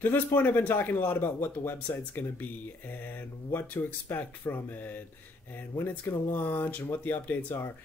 To this point, I've been talking a lot about what the website's going to be and what to expect from it and when it's going to launch and what the updates are.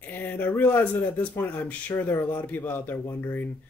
And I realize that at this point, I'm sure there are a lot of people out there wondering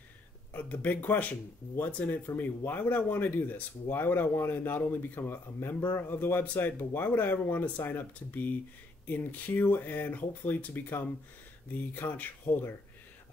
uh, the big question what's in it for me? Why would I want to do this? Why would I want to not only become a, a member of the website, but why would I ever want to sign up to be in queue and hopefully to become the conch holder?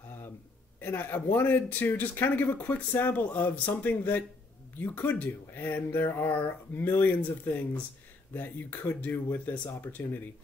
Um, and I, I wanted to just kind of give a quick sample of something that you could do. And there are millions of things that you could do with this opportunity.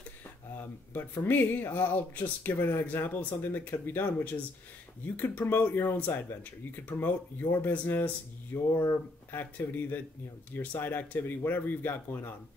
Um, but for me, I'll just give an example of something that could be done, which is you could promote your own side venture. You could promote your business, your activity that, you know, your side activity, whatever you've got going on.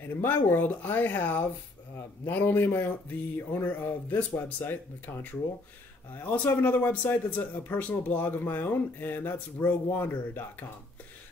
And in my world, I have uh, not only am I the owner of this website, the Conch Rule, I also have another website that's a, a personal blog of my own, and that's roguewanderer.com.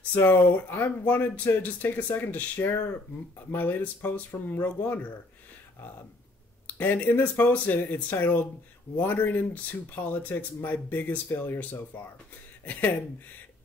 So I wanted to just take a second to share my latest post from Rogue Wanderer. Um, and in this post, it's titled Wandering into Politics My Biggest Failure So Far. And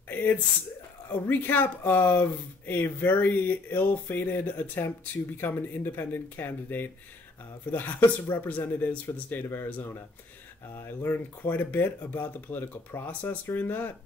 it's a recap of a very ill fated attempt to become an independent candidate uh, for the House of Representatives for the state of Arizona. Uh, I learned quite a bit about the political process during that.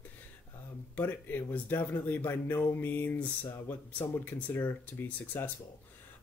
Um, but it, it, was definitely by no means uh, what some would consider to be successful.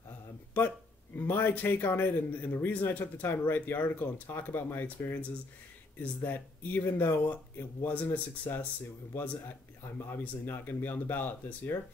Um, but my take on it, and, and, the reason I took the time to write the article and talk about my experiences, is that even though it wasn't a success, it, it wasn't. I'm obviously not going to be on the ballot this year.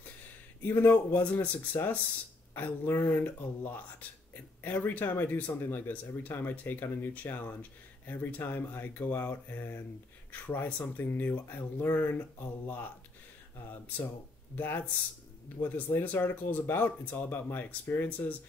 Even though it wasn't a success, I learned a lot. And every time I do something like this, every time I take on a new challenge, every time I go out and try something new. I learn a lot. Um, so that's what this latest article is about. It's all about my experiences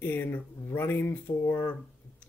in running for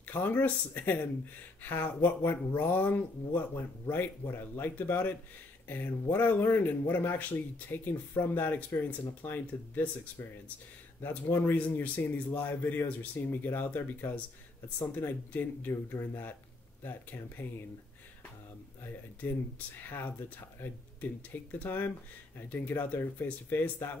Congress and how what went wrong, what went right, what I liked about it, and what I learned and what I'm actually taking from that experience and applying to this experience. That's one reason you're seeing these live videos, you're seeing me get out there because that's something I didn't do during that that campaign. Um, I, I, didn't have the time. I didn't take the time. I didn't get out there face to face. That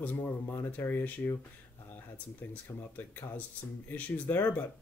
was more of a monetary issue. Uh, had some things come up that caused some issues there, but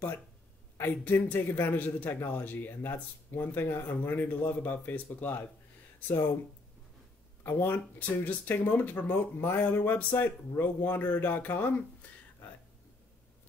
but I didn't take advantage of the technology, and that's one thing I, I'm learning to love about Facebook Live. So I want to just take a moment to promote my other website, roguewanderer.com.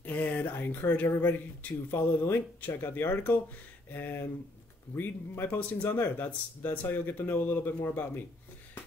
And I encourage everybody to follow the link, check out the article, and read my postings on there. That's that's how you'll get to know a little bit more about me.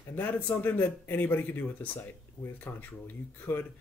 And that is something that anybody could do with the site with Conch Rule. You could,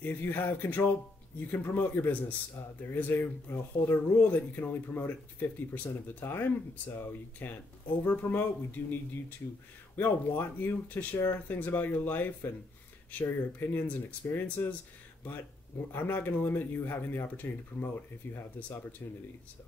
if you have control, you can promote your business. Uh, there is a, a, holder rule that you can only promote it 50% of the time, so you can't over promote. We do need you to, we all want you to share things about your life and share your opinions and experiences, but I'm not going to limit you having the opportunity to promote if you have this opportunity. So.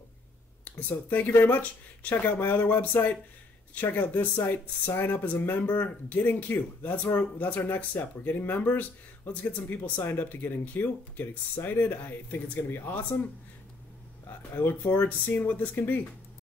So thank you very much. Check out my other website. Check out this site. Sign up as a member. Get in queue. That's where that's our next step. We're getting members. Let's get some people signed up to get in queue. Get excited. I think it's going to be awesome. I look forward to seeing what this can be.